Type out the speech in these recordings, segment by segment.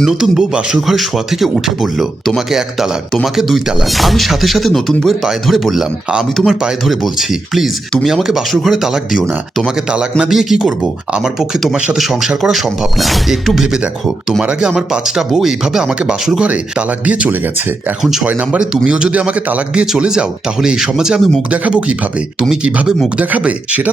নতুন বউ বাসর ঘরে শোয়া থেকে উঠে বলল, তোমাকে এক তালাক, তোমাকে দুই তালাক। আমি সাথে সাথে নতুন বউয়ের পায়ে ধরে বললাম, আমি তোমার পায়ে ধরে বলছি, প্লিজ, তুমি আমাকে বাসর ঘরে তালাক দিও না। তোমাকে তালাক না দিয়ে কি করব? আমার পক্ষে তোমার সাথে সংসার করা সম্ভব না। একটু ভেবে দেখো, তোমার আগে আমার পাঁচটা বউ এইভাবে আমাকে বাসর ঘরে তালাক দিয়ে চলে গেছে। এখন ছয় নম্বরে তুমিও যদি আমাকে তালাক দিয়ে চলে যাও, তাহলে এই সমাজে আমি মুখ দেখাবো কীভাবে? তুমি কীভাবে মুখ দেখাবে? সেটা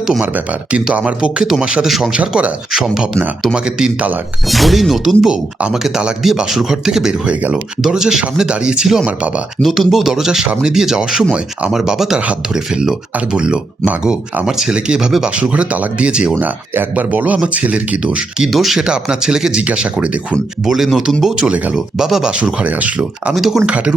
তোমার ব্যাপার। কিন্তু আমার পক্ষে তোমার সাথে সংসার করা সম্ভব না। তোমাকে তিন তালাক। বলেই নতুন বউ আমাকে তালাক দিয়ে বাসর ঘর থেকে বের হয়ে গেল। দরজার সামনে দাঁড়িয়ে ছিল আমার বাবা। নতুন বউ দরজার সামনে দিয়ে যাওয়ার সময় আমার বাবা তার হাত ধরে ফেলল আর বলল মাগো আমার ছেলেকে এভাবে বাসর ঘরে তালাক দিয়ে যেও না। একবার বলো আমার ছেলের কি দোষ। কি দোষ সেটা আপনার ছেলেকে জিজ্ঞাসা করে দেখুন। বলে নতুন বউ চলে গেল। বাবা বাসর ঘরে আসলো। আমি তখন খাটের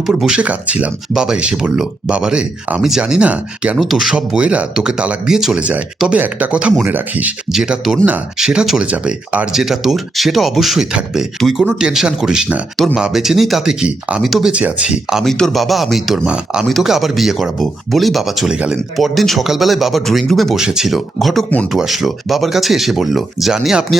উপর বসে কাঁদছিলাম। বাবা এসে বলল বাবারে আমি জানি না কেন তোর সব বইয়েরা তোকে তালাক দিয়ে চলে যায়। তবে একটা কথা মনে রাখিস, যেটা তোর না, সেটা চলে যাবে। আর যেটা তোর, সেটা অবশ্যই থাকবে। তুই কোনো টেনশন করিস না। তোর মা বেঁচে নেই তাতে কি? আমি তো বেঁচে আছি। আমি তোর বাবা, আমি তোর মা। আমি তোকে আবার বিয়ে করাবো, বলেই বাবা চলে গেলেন। পরদিন সকালবেলায় বাবা ড্রয়িং রুমে বসেছিল। ঘটক মন্টু আসলো। বাবার কাছে এসে বলল, জানি আপনি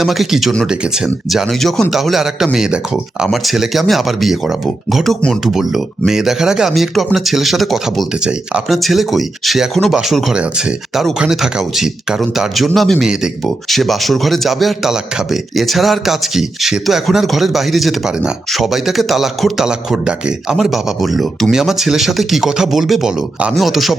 আমাকে কি জন্য ডেকেছেন। জানোই যখন, তাহলে আর একটা মেয়ে দেখো। আমার ছেলেকে আমি আবার বিয়ে করাবো। ঘটক মন্টু বলল, মেয়ে দেখার আগে আমি একটু আপনার ছেলের সাথে কথা বলতে চাই। আপনার ছেলে কই? সে এখনও বাসর ঘরে আছে। তার ওখানে থাকা উচিত, কারণ তার জন্য আমি মেয়ে দেখব। সে বাসর ঘরে যাবে আর তালাক খাবে। এছাড়া আর কাজ কি? সে তো এখন আর ঘরের বাইরে যেতে পারে না। সবাই তাকে তালাক্ষর তালাক্ষর ডাকে। আমার বাবা বলল, তুমি আমার ছেলের সাথে কি কথা বলবে বলো? আমি অত সব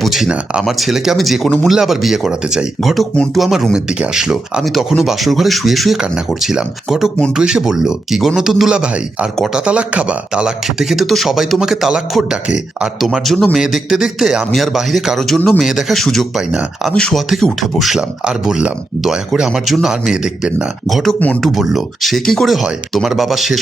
বুঝি না। আমার ছেলেকে আমি যে কোনো মূল্যে আবার বিয়ে করাতে চাই। ঘটক মন্টু আমার রুমের দিকে আসলো। আমি তখনও বাসর ঘরে শুয়ে শুয়ে কান্না করছিলাম। ঘটক মন্টু এসে বলল, কি গো নতুন দুলা ভাই আর কটা তালাক খাবা? তালাক খেতে খেতে তো সবাই তোমাকে তালাক্ষর ডাকে। আর তোমার জন্য মেয়ে দেখতে দেখতে আমি আর বাহিরে কারোর জন্য মেয়ে দেখার সুযোগ পাই না। আমি শোয়া থেকে উঠে বসলাম আর বললাম, দয়া করে আমার জন্য আর মেয়ে দেখবেন না। ঘটক মন্টু বলল, সে কি করে হয়? তোমার বাবা শেষ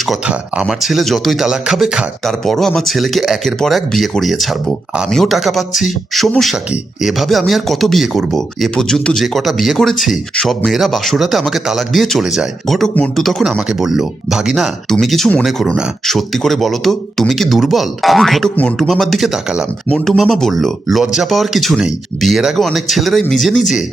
কথা। আমার ছেলে যতই তালাক খাবে খাক, তারপরও আমার ছেলেকে একের পর এক বিয়ে করিয়ে ছাড়বো। আমিও টাকা পাচ্ছি, সমস্যা কি? এভাবে আমি আর কত বিয়ে করব? এ পর্যন্ত যে কটা বিয়ে করেছি, সব মেয়েরা বাসরাতে আমাকে তালাক দিয়ে চলে যায়। ঘটক মন্টু তখন আমাকে বলল, ভাগিনা, তুমি কিছু মনে করো না। সত্যি করে বলো তো, তুমি কি দুর্বল? আমি ঘটক মন্টু মামার দিকে তাকালাম। মন্টু মামা বলল, লজ্জা পাওয়ার কিছু নেই। বিয়ের আগে অনেক ছেলেরাই নিজে নিজে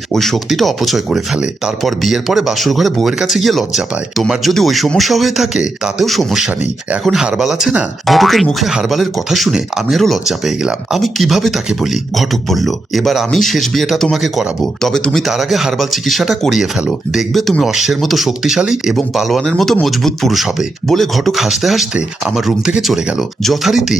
ওই শক্তিটা অপচয় করে ফেলে। তারপর বিয়ের পরে বাসর ঘরে বউয়ের কাছে গিয়ে লজ্জা পায়। তোমার যদি ওই সমস্যা হয়ে থাকে তাতেও সমস্যা নেই। এখন হারবাল আছে না? ঘটকের মুখে হারবালের কথা শুনে আমি আরও লজ্জা পেয়ে গেলাম। আমি কীভাবে তাকে বলি? ঘটক বলল, এবার আমি শেষ বিয়েটা তোমাকে করাবো। তবে তুমি তার আগে হারবাল চিকিৎসাটা করিয়ে ফেলো। দেখবে তুমি অশ্বের মতো শক্তিশালী এবং পালোয়ানের মতো মজবুত পুরুষ হবে। বলে ঘটক হাসতে হাসতে আমার রুম থেকে চলে গেল। যথারীতি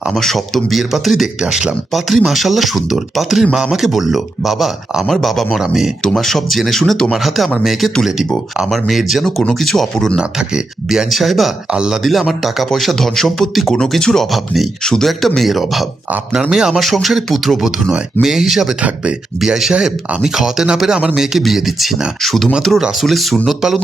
আমার সপ্তম বিয়ের পাত্রী দেখতে আসলাম। পাত্রী মাসাল্লাহ সুন্দর। পাত্রীর মা আমাকে বলল, বাবা, আমার বাবা মরা মেয়ে। তোমার সব জেনে শুনে তোমার হাতে আমার মেয়েকে তুলে দিব। আমার মেয়ের যেন কোনো কিছু অপূরণ না থাকে। বিয়ান সাহেবা আল্লাহ দিলে আমার টাকা, পয়সা, ধন সম্পত্তি কোনো কিছুর অভাব নেই। শুধু একটা মেয়ের অভাব। আপনার মেয়ে আমার সংসারে পুত্রবধূ নয়, মেয়ে হিসাবে থাকবে। বিয়াই সাহেব, আমি খাওয়াতে না পেরে আমার মেয়েকে বিয়ে দিচ্ছি না। শুধুমাত্র রাসুলের সুন্নত পালন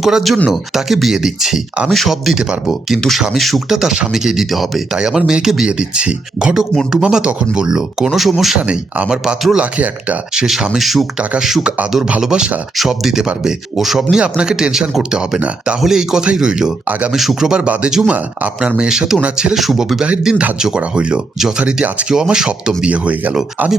করার জন্য তাকে বিয়ে দিচ্ছি। আমি সব দিতে পারব, কিন্তু স্বামীর সুখটা তার স্বামীকেই দিতে হবে। তাই আমার মেয়েকে বিয়ে দিচ্ছি। ঘটক মন্টু মামা তখন বলল, কোনো সমস্যা নেই। আমার পাত্র লাখে একটা। সে স্বামীর সুখ, টাকার সুখ, আদর, ভালোবাসা সব দিতে পারবে। ও সব নিয়ে আপনাকে টেনশন করতে হবে না। তাহলে এই কথাই রইল। আগামী শুক্রবার বাদে জুমা, আপনার মেয়ের সাথে ওনার ছেলে শুভ বিবাহের দিন ধার্য করা হইল। যথারীতি আজকেও আমার সপ্তম বিয়ে হয়ে গেল। আমি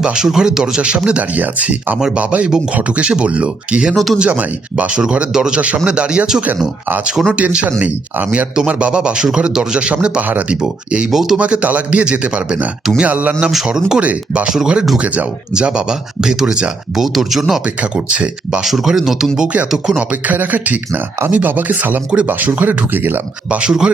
বাসর ঘরের দরজার সামনে দাঁড়িয়ে আছি। আমার বাবা এবং ঘটক এসে বলল, কি হে নতুন জামাই, বাসর ঘরের দরজার সামনে দাঁড়িয়ে আছো কেন? আজ কোনো টেনশন নেই। আমি আর তোমার বাবা বাসর ঘরের দরজার সামনে পাহারা দিব। এই বউ তোমাকে তালাক দিয়ে যেতে পারবে না। তুমি আল্লাহর নাম স্মরণ করে বাসর ঘরে ঢুকে যাও। যা বাবা, ভেতরে যা। বউ তোর জন্য অপেক্ষা করছে। বাসর ঘরে নতুন বউকে এতক্ষণ অপেক্ষায় রাখা ঠিক না। আমি বাবাকে সালাম করে বাসর ঘরে ঢুকে গেলাম। বাসর ঘরে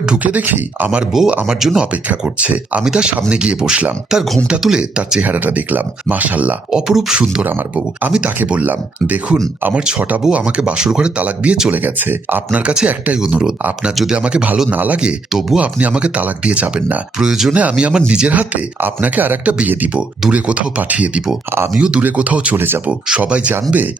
ঢুকে দেখি আমার বউ আমার জন্য অপেক্ষা করছে। আমি তার সামনে গিয়ে বসলাম। তার ঘোমটা তুলে তার চেহারাটা দেখলাম। মাশাল্লাহ, অপরূপ সুন্দর আমার বউ। আমি তাকে বললাম, দেখুন, আমার ছটা বউ আমাকে বাসর ঘরে তালাক দিয়ে চলে গেছে। আপনার কাছে একটাই অনুরোধ। আপনার যদি আমাকে ভালো না লাগে, তবুও আপনি আমাকে তালাক দিয়ে যাবেন না। প্রয়োজনে আমি আমার নিজের হাতে আপনাকে আর একটা বিয়ে দিব। দূরে কোথাও পাঠিয়ে দিব। আমিও দূরে কোথাও চলে যাব। সবাই জানবে,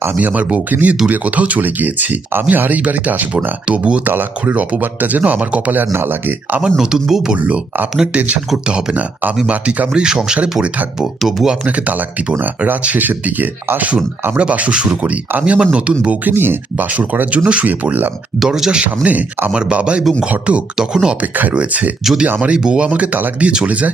আমি আমার বউকে নিয়ে দূরে কোথাও চলে গিয়েছি। আমি আর এই বাড়িতে আসব না। তবুও তালাক্ষরের অপবাদটা যেন আমার কপালে আর না লাগে। আমার নতুন বউ বলল, আপনার টেনশন করতে হবে না। আমি মাটি কামড়েই সংসারে পড়ে থাকব। তবুও আপনাকে তালাক দিব না। রাত শেষের দিকে। আসুন, আমরা বাসর শুরু করি। আমি আমার নতুন বউকে নিয়ে বাসর করার জন্য শুয়ে পড়লাম। দরজার সামনে আমার বাবা এবং ঘটক তখনও অপেক্ষায় রয়েছে। যদি আমার এই বউ আমাকে তালাক দিয়ে চলে যায়,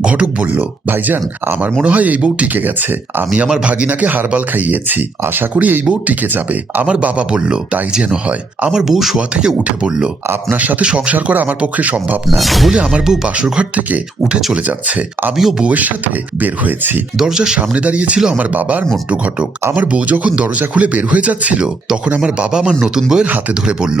ঘটক বলল, ভাইজান, আমার মনে হয় এই বউ টিকে গেছে। আমি আমার ভাগিনাকে হারবাল খাইয়েছি। আশা করি এই বউ টিকে যাবে। আমার বাবা বলল, তাই যেন হয়। আমার বউ শোয়া থেকে উঠে বলল, আপনার সাথে সংসার করা আমার পক্ষে সম্ভব না। বলে আমার বউ বাসর ঘর থেকে উঠে চলে যাচ্ছে। আমিও বউয়ের সাথে বের হয়েছি। দরজার সামনে দাঁড়িয়েছিল আমার বাবা আর মন্টু ঘটক। আমার বউ যখন দরজা খুলে বের হয়ে যাচ্ছিল, তখন আমার বাবা আমার নতুন বউয়ের হাতে ধরে বলল,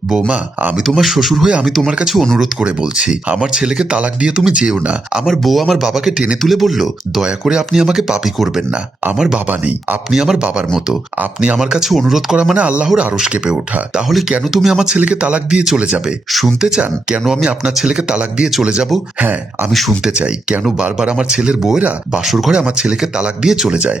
বৌমা, আমি তোমার শ্বশুর হয়ে আমি তোমার কাছে অনুরোধ করে বলছি। আমার ছেলেকে তালাক দিয়ে তুমি যেও না। আমার বউ আমার বাবাকে টেনে তুলে বলল, দয়া করে আপনি আমাকে পাপি করবেন না। আমার বাবা নেই। আপনি আমার বাবার মতো। আপনি আমার কাছে অনুরোধ করা মানে আল্লাহর আরশ কেঁপে ওঠা। তাহলে কেন তুমি আমার ছেলেকে তালাক দিয়ে চলে যাবে? শুনতে চান? কেন আমি আপনার ছেলেকে তালাক দিয়ে চলে যাব। হ্যাঁ আমি শুনতে চাই। কেন বারবার আমার ছেলের বউয়েরা বাসর ঘরে আমার ছেলেকে তালাক দিয়ে চলে যায়?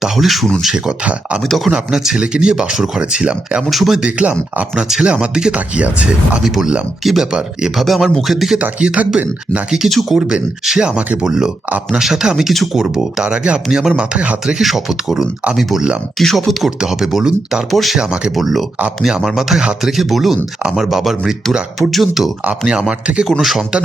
তাহলে শুনুন সে কথা। আমি তখন আপনার ছেলেকে নিয়ে বাসর ঘরে ছিলাম। এমন সময় দেখলাম আপনার ছেলে আমার দিকে তাকিয়ে আছে। আমি বললাম, কি ব্যাপার? এভাবে আমার মুখের দিকে তাকিয়ে থাকবেন? নাকি কিছু করবেন? সে আমাকে বলল, আপনার সাথে আমি কিছু করব। তার আগে আপনি আমার মাথায় হাত রেখে শপথ করুন। আমি বললাম, কি শপথ করতে হবে বলুন? তারপর সে আমাকে বলল, আপনি আমার মাথায় হাত রেখে বলুন, আমার বাবার মৃত্যুর আগ পর্যন্ত আপনি আমার থেকে কোনো সন্তান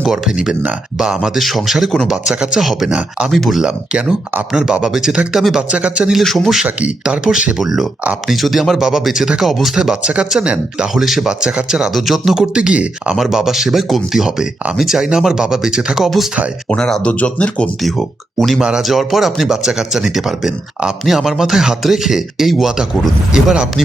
গর্ভে নিবেন না, বা আমাদের সংসারে কোনো বাচ্চা কাচ্চা হবে না। আমি বললাম, কেন? আপনার বাবা বেঁচে থাকতে আমি বাচ্চা কাচ্চা নিলে সমস্যা কি? তারপর সে বলল, আপনি যদি আমার বাবা বেঁচে থাকা অবস্থায় বাচ্চা কাচ্চা নেন, তাহলে সে বাচ্চা কাচ্চার আদর যত্ন করতে গিয়ে আমার বাবার সেবায় কমতি হবে। আমি চাই না আমার বাবা বেঁচে থাকা অবস্থায় ওনার আদর যত্নের কমতি হোক। উনি মারা যাওয়ার পর আপনি বাচ্চা কাচ্চা নিতে পারবেন। আপনি আমার মাথায় হাত রেখে এই ওয়াদা করুন। এবার আপনি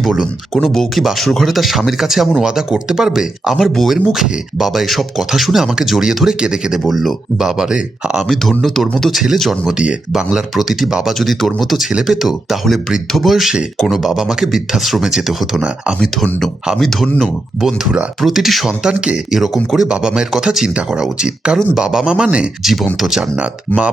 বলুন, কোনো বউ কি বাসুর ঘরে তার স্বামীর কাছে এমন ওয়াদা করতে পারবে? আমার বউয়ের মুখে বাবা এসব কথা শুনে আমাকে জড়িয়ে ধরে কেঁদে কেঁদে বলল, বাবারে, আমি ধন্য তোর মতো ছেলে জন্ম দিয়ে। বাংলার প্রতিটি বাবা যদি তোর মতো ছেলে পেত, তাহলে বৃদ্ধ বয়সে কোনো বাবা মাকে বৃদ্ধাশ্রমে যেতে হতো না। আমি ধন্য আমি ধন্য। বন্ধুরা, প্রতিটি সন্তানকে এরকম করে বাবা মায়ের কথা চিন্তা করা উচিত। কারণ বাবা মা মানে জীবন্ত জান্নাত। মা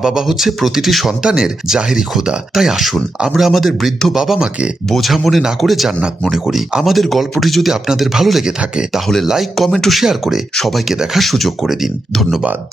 বাবা হচ্ছে প্রতিটি সন্তানের জাহেরি খোদা। তাই আসুন, আমরা আমাদের বৃদ্ধ বাবা মাকে বোঝা মনে না করে জান্নাত মনে করি। আমাদের গল্পটি যদি আপনাদের ভালো লেগে থাকে, তাহলে লাইক কমেন্ট ও শেয়ার করে সবাইকে দেখার সুযোগ করে দিন। ধন্যবাদ।